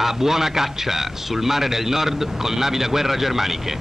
A buona caccia sul mare del nord con navi da guerra germaniche.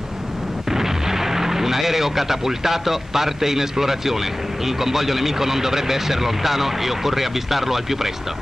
Un aereo catapultato parte in esplorazione. Un convoglio nemico non dovrebbe essere lontano e occorre avvistarlo al più presto.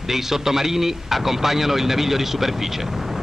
Dei sottomarini accompagnano il naviglio di superficie.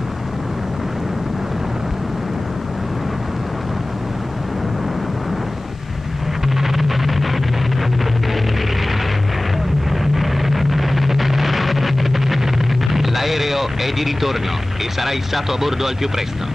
È di ritorno e sarà issato a bordo al più presto.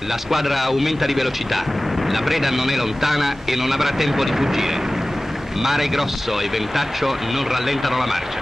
La squadra aumenta di velocità. La preda non è lontana e non avrà tempo di fuggire. Mare grosso e ventaccio non rallentano la marcia.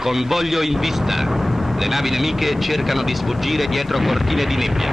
Convoglio in vista. Le navi nemiche cercano di sfuggire dietro cortine di nebbia.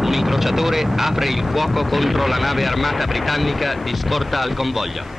Un incrociatore apre il fuoco contro la nave armata britannica di scorta al convoglio.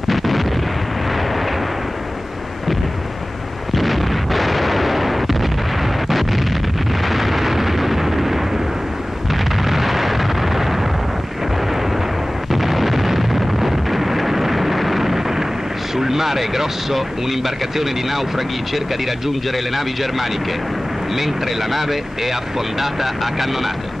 Sul mare grosso un'imbarcazione di naufraghi cerca di raggiungere le navi germaniche, mentre la nave è affondata a cannonate.